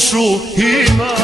dušu ima.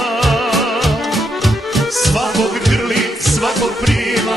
Svakog grli, svakog prima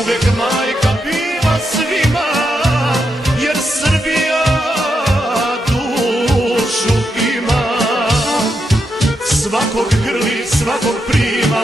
Uvek majka bila svima Jer Srbija dušu ima. Svakog grli, svakog prima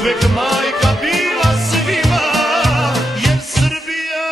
Uvek majka bila svima Jer Srbija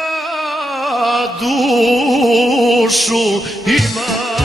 dušu ima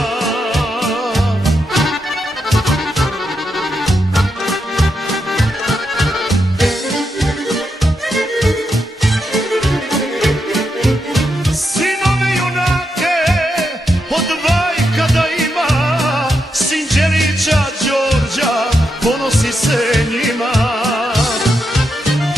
ponosi se njima.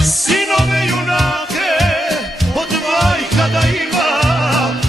Sinove junake odvaj kada ima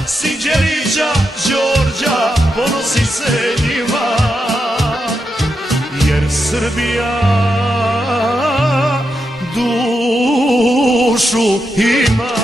Sin Đelića Đorđa ponosi se njima. Jer Srbija dušu ima.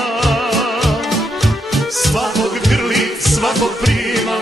Svakog grli, svakog prima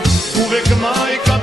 Uvek majka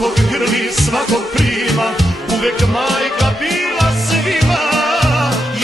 Svakog grli, svakog prima Uvek majka bila svima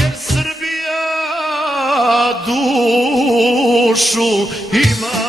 Jer Srbija dušu ima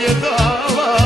je dala.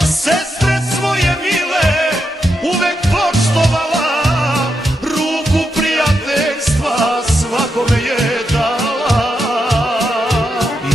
Sestre svoje mile uvek poštovala Ruku prijateljstva svakome je dala.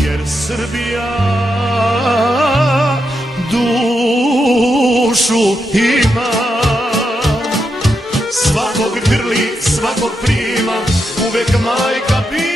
Jer Srbija dušu ima. Svakog grli, svakog prima Uvek majka bila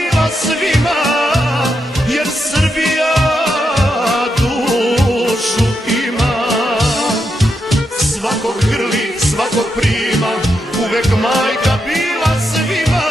prima Uvek majka bila svima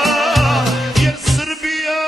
Jer Srbija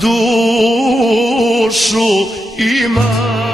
dušu ima